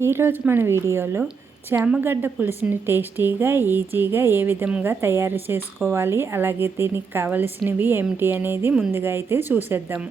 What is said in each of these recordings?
ఈరోజు మన వీడియోలో చామగడ్డ పులుసుని టేస్టీగా ఈజీగా ఏ విధంగా తయారు చేసుకోవాలి అలాగే దీనికి కావలసినవి ఏమిటి అనేది ముందుగా అయితే చూసేద్దాము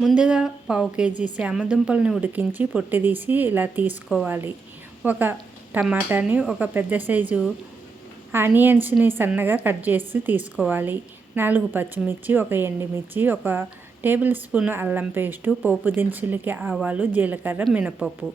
ముందుగా పావు కేజీ చామదుంపలను ఉడికించి పొట్టి తీసి ఇలా తీసుకోవాలి. ఒక టమాటాని ఒక పెద్ద సైజు ఆనియన్స్ని సన్నగా కట్ చేసి తీసుకోవాలి. నాలుగు పచ్చిమిర్చి ఒక ఎండుమిర్చి ఒక టేబుల్ స్పూన్ అల్లం పేస్టు పోపు దినుసులకి ఆవాలు జీలకర్ర మినపప్పు.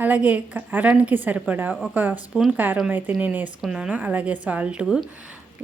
అలాగే కారానికి సరిపడా ఒక స్పూన్ కారం అయితే నేను వేసుకున్నాను. అలాగే సాల్ట్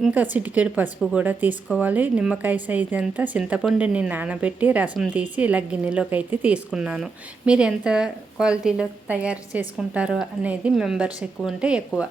ఇంకా చిటికెడు పసుపు కూడా తీసుకోవాలి. నిమ్మకాయ సైజ్ అంతా చింతపండుని నానబెట్టి రసం తీసి ఇలా గిన్నెలోకి అయితే తీసుకున్నాను. మీరు ఎంత క్వాలిటీలో తయారు చేసుకుంటారో అనేది మెంబర్స్ ఎక్కువ ఉంటే ఎక్కువ.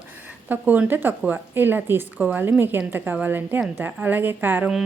తక్కువ ఉంటే తక్కువ. ఇలా తీసుకోవాలి మీకు ఎంత కావాలంటే అంత. అలాగే కారం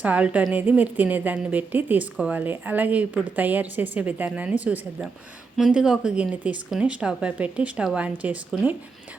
సాల్ట్ అనేది మీరు తినేదాన్ని పెట్టి తీసుకోవాలి. అలాగే ఇప్పుడు తయారు చేసే విధానాన్ని చూసేద్దాం. ముందుగా ఒక గిన్నె తీసుకుని స్టవ్ పై పెట్టి స్టవ్ ఆన్ చేసుకుని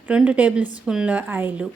రెండు టేబుల్ స్పూన్ల ఆయిల్.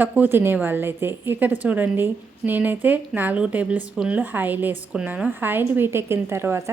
తక్కువ తినే వాళ్ళైతే ఇక్కడ చూడండి నేనైతే నాలుగు టేబుల్ స్పూన్లు ఆయిల్ వేసుకున్నాను. ఆయిల్ వీటెక్కిన తర్వాత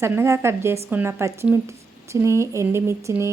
సన్నగా కట్ చేసుకున్న పచ్చిమిర్చి పచ్చిమిర్చిని ఎండిమిర్చిని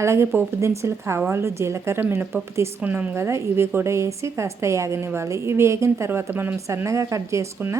అలాగే పోపు దినుసులు కావాలు జీలకర్ర మినపప్పు తీసుకున్నాం కదా ఇవి కూడా వేసి కాస్త యాగనివ్వాలి. ఇవి వేగిన తర్వాత మనం సన్నగా కట్ చేసుకున్న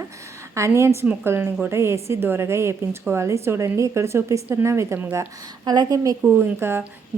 ఆనియన్స్ ముక్కలను కూడా వేసి దూరగా వేపించుకోవాలి. చూడండి ఇక్కడ చూపిస్తున్న విధంగా అలాగే మీకు ఇంకా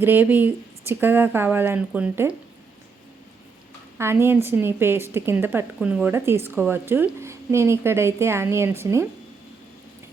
గ్రేవీ చిక్కగా కావాలనుకుంటే ఆనియన్స్ని పేస్ట్ కింద పట్టుకుని కూడా తీసుకోవచ్చు. నేను ఇక్కడైతే ఆనియన్స్ని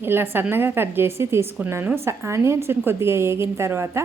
ఇలా సన్నగా కట్ చేసి తీసుకున్నాను. ఆనియన్స్ని కొద్దిగా వేగిన తర్వాత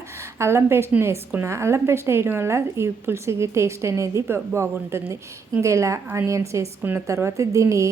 అల్లం పేస్ట్ని వేసుకున్నాను అల్లం పేస్ట్ వేయడం వల్ల ఈ పులుసుకి టేస్ట్ అనేది బాగుంటుంది. ఇంకా ఇలా ఆనియన్స్ వేసుకున్న తర్వాత దీన్ని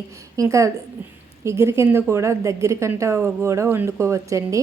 ఇంకా ఎగిరి కింద కూడా దగ్గరికంట కూడా వండుకోవచ్చండి.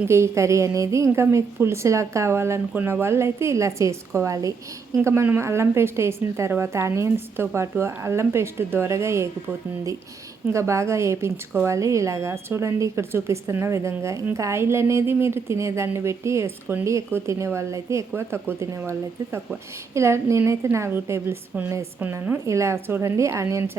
ఇంకా ఈ కర్రీ అనేది ఇంకా మీకు పులుసులా కావాలనుకున్న వాళ్ళు అయితే ఇలా చేసుకోవాలి. ఇంకా మనం అల్లం పేస్ట్ వేసిన తర్వాత ఆనియన్స్తో పాటు అల్లం పేస్ట్ దోరగా ఏగిపోతుంది ఇంకా బాగా వేయించుకోవాలి ఇలాగా. చూడండి ఇక్కడ చూపిస్తున్న విధంగా. ఇంకా ఆయిల్ అనేది మీరు తినేదాన్ని పెట్టి వేసుకోండి. ఎక్కువ తినే వాళ్ళైతే ఎక్కువ తక్కువ తినే వాళ్ళైతే తక్కువ. ఇలా నేనైతే నాలుగు టేబుల్ స్పూన్ వేసుకున్నాను. ఇలా చూడండి ఆనియన్స్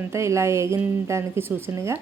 అంతా ఇలా వేగిన దానికి చూసినగా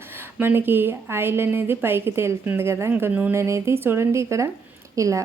మనకి ఆయిల్ అనేది పైకి తేలుతుంది కదా. ఇంకా నూనె అనేది చూడండి ఇక్కడ ఇలా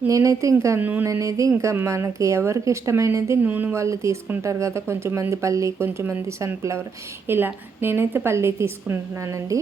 నేనైతే ఇంకా నూనె అనేది ఇంకా మనకి ఎవరికి ఇష్టమైనది నూనె వాళ్ళు తీసుకుంటారు కదా కొంచెం మంది పల్లి కొంచెం మంది సన్ఫ్లవర్. ఇలా నేనైతే పల్లి తీసుకుంటున్నానండి.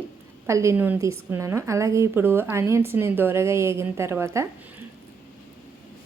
పల్లి నూనె తీసుకున్నాను. అలాగే ఇప్పుడు ఆనియన్స్ని దోరగా వేగిన తర్వాత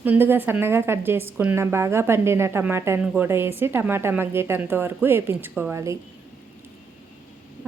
ముందుగా సన్నగా కట్ చేసుకున్న బాగా పండిన టమాటాని కూడా వేసి టమాటా మగ్గేటంత వరకు వేపించుకోవాలి.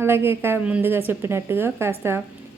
అలాగే ముందుగా చెప్పినట్టుగా కాస్త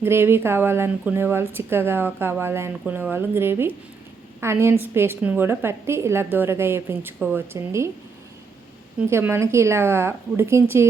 గ్రేవీ కావాలనుకునే వాళ్ళు చిక్కగా కావాలనుకునే వాళ్ళు గ్రేవీ ఆనియన్స్ పేస్ట్ని కూడా పట్టి ఇలా దూరగా వేయించుకోవచ్చండి ఇంకా మనకి ఇలా ఉడికించి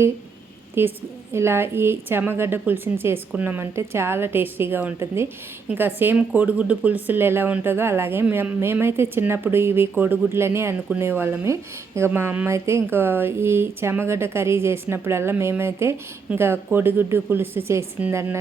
తీసు ఇలా ఈ చామగడ్డ పులుసుని చేసుకున్నామంటే చాలా టేస్టీగా ఉంటుంది. ఇంకా సేమ్ కోడిగుడ్డు పులుసులు ఎలా ఉంటుందో అలాగే మేము మేమైతే చిన్నప్పుడు ఇవి కోడిగుడ్లని అనుకునే వాళ్ళమే. ఇంకా మా అమ్మ అయితే ఇంకా ఈ చామగడ్డ కర్రీ చేసినప్పుడల్లా మేమైతే ఇంకా కోడిగుడ్డు పులుసు చేసిందన్న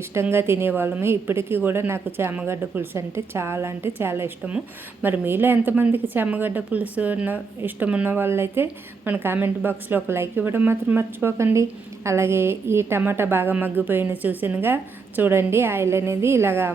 ఇష్టంగా తినేవాళ్ళము. ఇప్పటికీ కూడా నాకు చామగడ్డ పులుసు అంటే చాలా అంటే చాలా ఇష్టము. మరి మీలో ఎంతమందికి చామగడ్డ పులుసు ఉన్న ఇష్టం ఉన్న వాళ్ళైతే మన కామెంట్ బాక్స్లో ఒక లైక్ ఇవ్వడం మాత్రం మర్చిపోకండి. అలాగే ఈ టమాటా బాగా మగ్గిపోయిన చూసినగా చూడండి ఆయిల్ అనేది ఇలాగా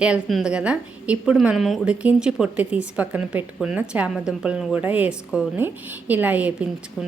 తేలుతుంది కదా. ఇప్పుడు మనము ఉడికించి పొట్టి తీసి పక్కన పెట్టుకున్న చామ దుంపలను కూడా వేసుకొని ఇలా వేపించుకు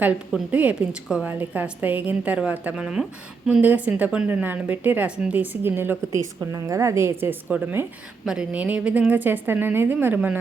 కలుపుకుంటూ వేపించుకోవాలి. కాస్త వేగిన తర్వాత మనము ముందుగా చింతపండు నానబెట్టి రసం తీసి గిన్నెలోకి తీసుకున్నాం కదా అది వేసేసుకోవడమే. మరి నేను ఏ విధంగా చేస్తాననేది మరి మన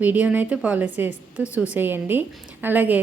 వీడియోనైతే ఫాలో చేస్తూ చూసేయండి. అలాగే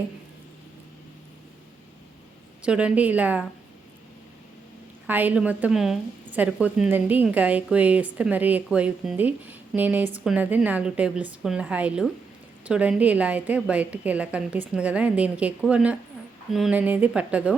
చూడండి ఇలా ఆయిల్ మొత్తము సరిపోతుందండి. ఇంకా ఎక్కువ వేస్తే మరీ ఎక్కువ అవుతుంది. నేను వేసుకున్నది నాలుగు టేబుల్ స్పూన్ల ఆయిల్. చూడండి ఇలా అయితే బయటకి ఇలా కనిపిస్తుంది కదా. దీనికి ఎక్కువ నూనె అనేది పట్టదు.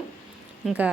ఇంకా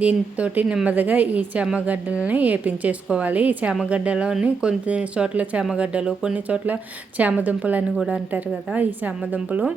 దీంతో నెమ్మదిగా ఈ చామగడ్డలని వేపించేసుకోవాలి. ఈ చామగడ్డలోని కొన్ని చోట్ల చామగడ్డలు కొన్ని చోట్ల చామదుంపలు అని కూడా అంటారు కదా ఈ చామదుంపలు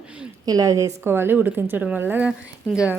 ఇలా చేసుకోవాలి. ఉడికించడం వల్ల ఇంకా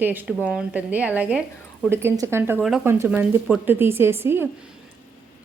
టేస్ట్ బాగుంటుంది. అలాగే ఉడికించకుండా కూడా కొంచెమంది పొట్టు తీసేసి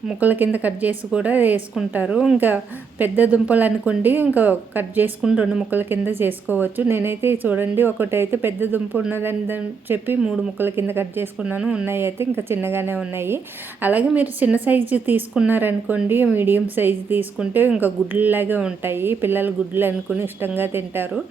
ముక్కల కింద కట్ చేసి కూడా వేసుకుంటారు. ఇంకా పెద్ద దుంపలు అనుకోండి ఇంకా కట్ చేసుకుని రెండు ముక్కల కింద చేసుకోవచ్చు. నేనైతే చూడండి ఒకటైతే పెద్ద దుంప ఉన్నదని చెప్పి మూడు ముక్కల కింద కట్ చేసుకున్నాను. ఉన్నాయి అయితే ఇంకా చిన్నగానే ఉన్నాయి. అలాగే మీరు చిన్న సైజు తీసుకున్నారనుకోండి మీడియం సైజు తీసుకుంటే ఇంకా గుడ్లలాగే ఉంటాయి. పిల్లలు గుడ్లు అనుకుని ఇష్టంగా తింటారు.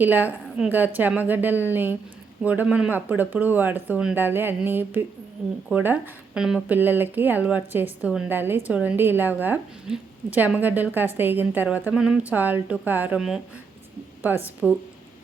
ఇలా ఇంకా చామగడ్డల్ని కూడా మనం అప్పుడప్పుడు వాడుతూ ఉండాలి. అన్ని కూడా మనము పిల్లలకి అలవాటు చేస్తూ ఉండాలి. చూడండి ఇలాగా చెమగడ్డలు కాస్త వేగిన తర్వాత మనం సాల్ట్ కారము పసుపు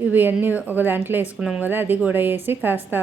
ఇవి అన్నీ ఒక దాంట్లో వేసుకున్నాం కదా అది కూడా వేసి కాస్త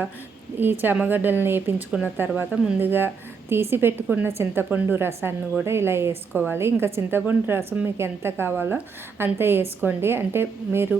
ఈ చెమగడ్డలను వేపించుకున్న తర్వాత ముందుగా తీసి పెట్టుకున్న చింతపండు రసాన్ని కూడా ఇలా వేసుకోవాలి. ఇంకా చింతపండు రసం మీకు ఎంత కావాలో అంత వేసుకోండి. అంటే మీరు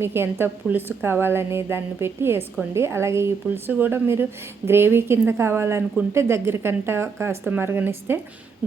మీకు ఎంత పులుసు కావాలనే దాన్ని పెట్టి వేసుకోండి. అలాగే ఈ పులుసు కూడా మీరు గ్రేవీ కింద కావాలనుకుంటే దగ్గరికంట కాస్త మరగనిస్తే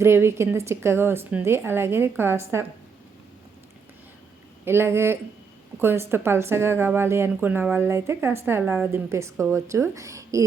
గ్రేవీ కింద చిక్కగా వస్తుంది. అలాగే కాస్త ఇలాగే కాస్త పలసగా కావాలి అనుకున్న వాళ్ళైతే కాస్త అలా దింపేసుకోవచ్చు. ఈ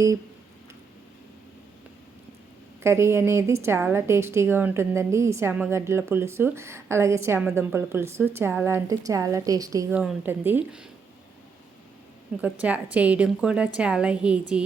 కర్రీ అనేది చాలా టేస్టీగా ఉంటుందండి. ఈ చామగడ్డల పులుసు అలాగే చామదుంపల పులుసు చాలా అంటే చాలా టేస్టీగా ఉంటుంది. ఇంకా చేయడం కూడా చాలా ఈజీ.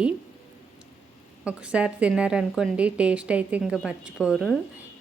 ఒకసారి తిన్నారనుకోండి టేస్ట్ అయితే ఇంకా మర్చిపోరు.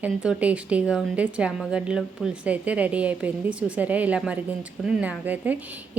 ఎంతో టేస్టీగా ఉండే చామగడ్డల పులుసు అయితే రెడీ అయిపోయింది. చూసారా? ఇలా మరిగించుకుని నాకైతే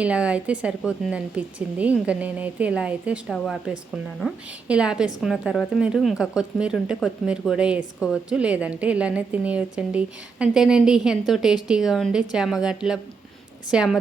ఇలా అయితే సరిపోతుంది అనిపించింది. ఇంకా నేనైతే ఇలా అయితే స్టవ్ ఆపేసుకున్నాను. ఇలా ఆపేసుకున్న తర్వాత మీరు ఇంకా కొత్తిమీర ఉంటే కొత్తిమీర కూడా వేసుకోవచ్చు. లేదంటే ఇలానే తినేయొచ్చండి. అంతేనండి. ఎంతో టేస్టీగా ఉండే చామగడ్డల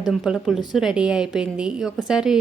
దుంపల పులుసు రెడీ అయిపోయింది. ఒకసారి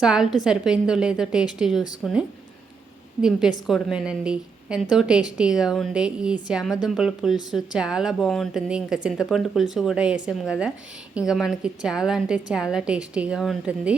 సాల్ట్ సరిపోయిందో లేదో టేస్ట్ చూసుకుని దింపేసుకోవడమేనండి. ఎంతో టేస్టీగా ఉండే ఈ చామదుంపల పులుసు చాలా బాగుంటుంది. ఇంకా చింతపండు పులుసు కూడా వేసాం కదా. ఇంకా మనకి చాలా అంటే చాలా టేస్టీగా ఉంటుంది.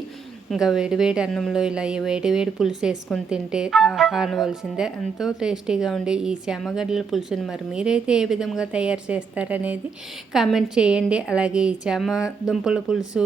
ఇంకా వేడివేడి అన్నంలో ఇలా వేడివేడి పులుసు వేసుకొని తింటే ఆహా అనవలసిందే ఎంతో టేస్టీగా ఉండే ఈ చామగడ్డల పులుసుని మరి మీరైతే ఏ విధంగా తయారు చేస్తారనేది కామెంట్ చేయండి. అలాగే ఈ చామ దుంపల పులుసు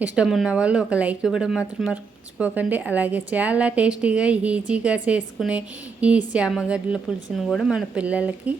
ఇష్టం ఉన్న వాళ్ళు ఒక లైక్ ఇవ్వడం మాత్రం మర్చిపోకండి. అలాగే చాలా టేస్టీగా ఈజీగా చేసుకునే ఈ శ్యామగడ్డల పులుసును కూడా మన పిల్లలకి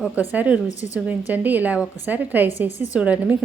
ఒకసారి రుచి చూపించండి. ఇలా ఒకసారి ట్రై చేసి చూడండి. మీకు